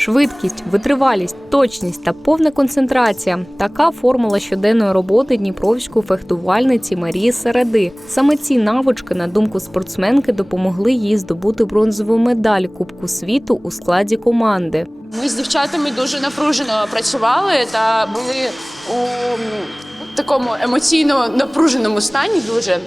Швидкість, витривалість, точність та повна концентрація така формула щоденної роботи дніпровської фехтувальниці Марії Середи. Саме ці навички, на думку спортсменки, допомогли їй здобути бронзову медаль Кубку світу у складі команди. Ми з дівчатами дуже напружено працювали та були у такому емоційно напруженому стані дуже.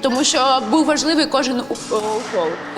Тому що був важливий кожен укол.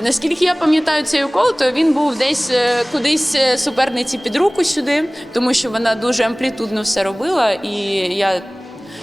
Наскільки я пам'ятаю цей укол, то він був десь е, кудись е, суперниці під руку сюди, тому що вона дуже амплітудно все робила, і я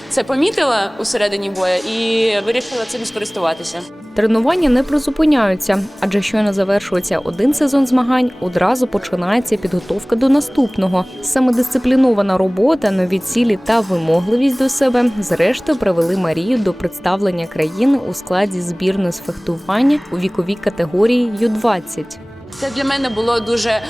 це помітила у середині бою і вирішила цим скористуватися. Тренування не призупиняються, адже щойно завершується один сезон змагань, одразу починається підготовка до наступного. Саме дисциплінована робота, нові цілі та вимогливість до себе зрештою привели Марію до представлення країни у складі збірної з фехтування у віковій категорії Ю-20. Це для мене було дуже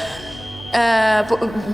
е,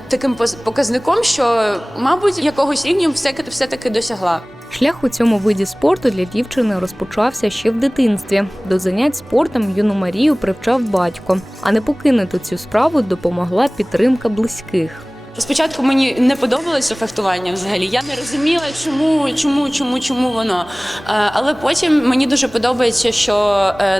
таким показником, що, мабуть, якогось рівня все, все-таки досягла. Шлях у цьому виді спорту для дівчини розпочався ще в дитинстві. До занять спортом юну Марію привчав батько, а не покинути цю справу допомогла підтримка близьких. Спочатку мені не подобалося фехтування взагалі. Я не розуміла, чому, чому, чому, чому воно. Е, Але потім мені дуже подобається, що е,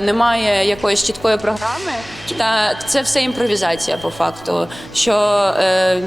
немає якоїсь чіткої програми, та це все імпровізація по факту. Що е,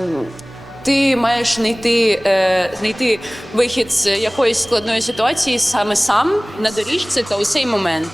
ти маєш знайти, е, знайти вихід з якоїсь складної ситуації саме сам на доріжці та у цей момент.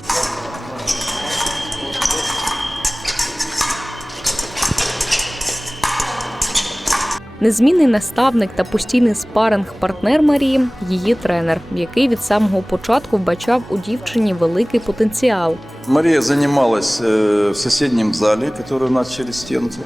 Незмінний наставник та постійний спаринг-партнер Марії її тренер, який від самого початку вбачав у дівчині великий потенціал. Мария занималась э, в соседнем зале, который у нас через стенку.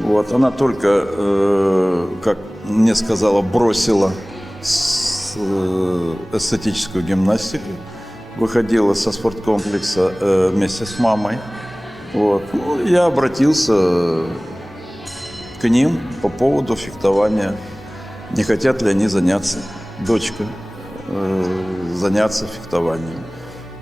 Вот, она только, э, е, как мне сказала, бросила э, эстетическую гимнастику, выходила со спорткомплекса э, вместе с мамой. Вот. Ну, я обратился к ним по поводу фехтования. Не хотят ли они заняться, дочка, э, заняться фехтованием.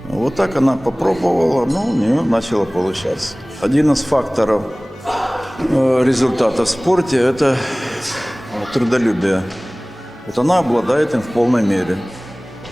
Вот так она попробовала, ну, у нее начало получаться. Один из факторов результата в спорте – это трудолюбие. Вот она обладает им в полной мере.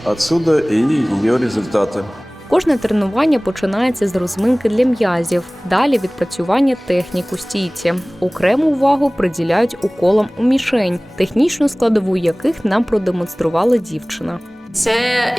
Отсюда и ее результаты. Кожне тренування починається з розминки для м'язів, далі відпрацювання технік у стійці. Окрему увагу приділяють уколам у мішень, технічну складову яких нам продемонструвала дівчина. Це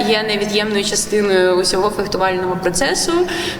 є невід'ємною частиною усього фехтувального процесу.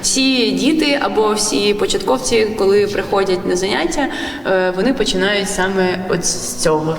Всі діти або всі початковці, коли приходять на заняття, е, вони починають саме от з цього.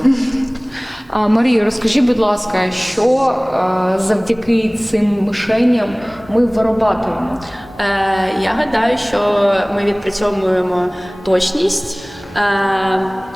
Марія, розкажи, будь ласка, що е, завдяки цим мишенням ми вирабатуємо? Е, Я гадаю, що ми відпрацьовуємо точність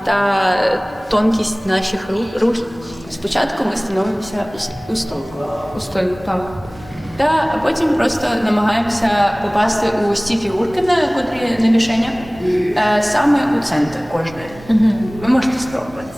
та тонкість наших рухів. Спочатку ми становимося у- у стойку. Так. Та а потім просто намагаємося попасти у ті фігурки, на котрі на мішенях, е, саме у центр кожної. Ви можете спробувати.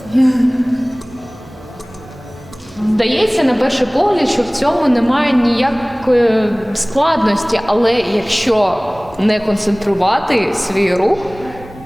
Здається, на перший погляд, що в цьому немає ніякої складності, але якщо не концентрувати свій рух,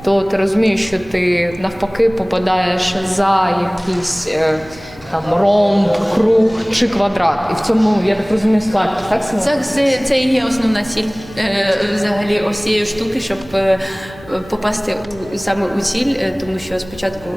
то ти розумієш, що ти навпаки попадаєш за якийсь е, там ромб, круг чи квадрат. І в цьому, я так розумію, складність, так? Це, це, це і є основна ціль е, взагалі ось цієї штуки, щоб е, попасти у, саме у ціль, е, тому що спочатку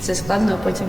це складно, а потім,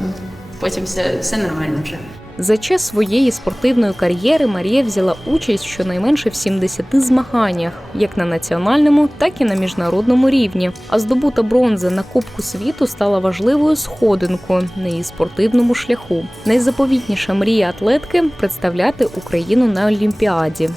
потім все, все нормально вже. За час своєї спортивної кар'єри Марія взяла участь щонайменше в 70 змаганнях, як на національному, так і на міжнародному рівні. А здобута бронза на Кубку світу стала важливою сходинкою на її спортивному шляху. Найзаповітніша мрія атлетки представляти Україну на Олімпіаді.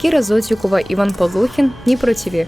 Кіра Зоцюкова, Іван Павлухін, Дніпро ТІВІ.